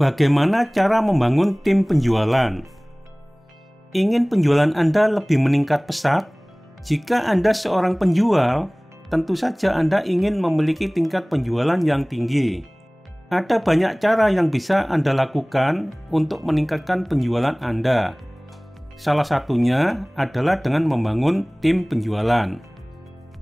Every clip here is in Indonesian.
Bagaimana cara membangun tim penjualan? Ingin penjualan Anda lebih meningkat pesat? Jika Anda seorang penjual, tentu saja Anda ingin memiliki tingkat penjualan yang tinggi. Ada banyak cara yang bisa Anda lakukan untuk meningkatkan penjualan Anda. Salah satunya adalah dengan membangun tim penjualan.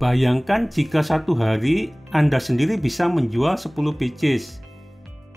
Bayangkan jika satu hari Anda sendiri bisa menjual 10 pages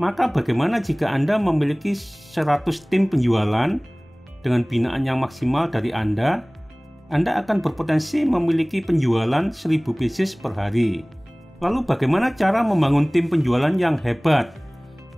maka bagaimana jika Anda memiliki 100 tim penjualan dengan binaan yang maksimal dari Anda? Anda akan berpotensi memiliki penjualan 1000 pieces per hari. Lalu bagaimana cara membangun tim penjualan yang hebat?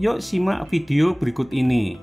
Yuk simak video berikut ini.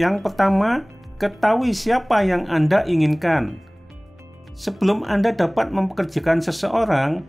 Yang pertama, ketahui siapa yang Anda inginkan. Sebelum Anda dapat mempekerjakan seseorang,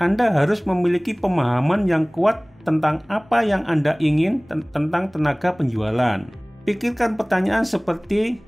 Anda harus memiliki pemahaman yang kuat tentang apa yang Anda ingin tentang tenaga penjualan. Pikirkan pertanyaan seperti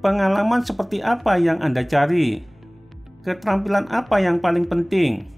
pengalaman seperti apa yang Anda cari, keterampilan apa yang paling penting,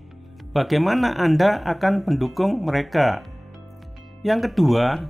bagaimana Anda akan mendukung mereka. Yang kedua,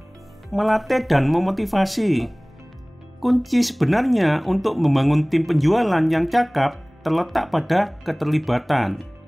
melatih dan memotivasi. Kunci sebenarnya untuk membangun tim penjualan yang cakap terletak pada keterlibatan.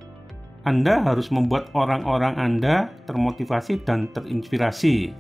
Anda harus membuat orang-orang Anda termotivasi dan terinspirasi.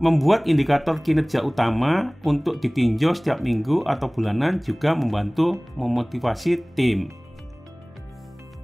Membuat indikator kinerja utama untuk ditinjau setiap minggu atau bulanan juga membantu memotivasi tim.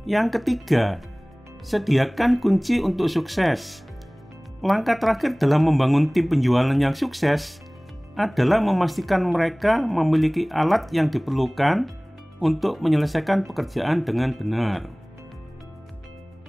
Yang ketiga, sediakan kunci untuk sukses. Langkah terakhir dalam membangun tim penjualan yang sukses adalah memastikan mereka memiliki alat yang diperlukan untuk menyelesaikan pekerjaan dengan benar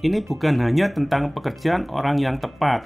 ini bukan hanya tentang pekerjaan orang yang tepat.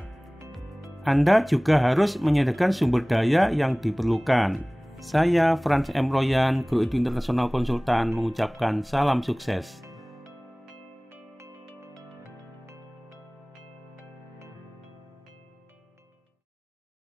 Anda juga harus menyediakan sumber daya yang diperlukan. Saya Franz M. Royan, Guru Internasional Konsultan mengucapkan salam sukses.